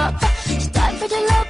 up. It's time for your love.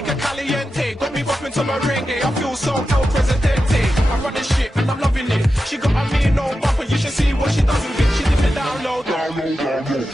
chica caliente. Got me bopping to merengue. I feel so El Presidente. I'm running shit and I'm loving it. She got a mean old bumper. You should see what she does with it. She live it download.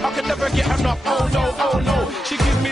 I could never get enough. Oh no, oh no. She gives me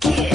kid.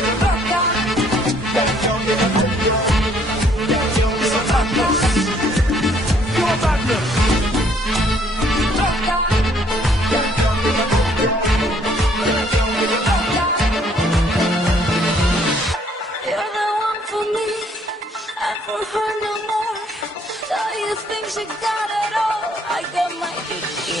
think you got it all. I got my kiki.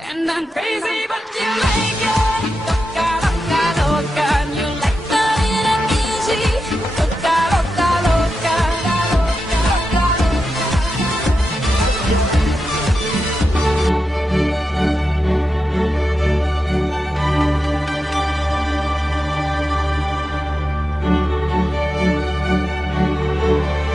And I'm crazy, but you make it.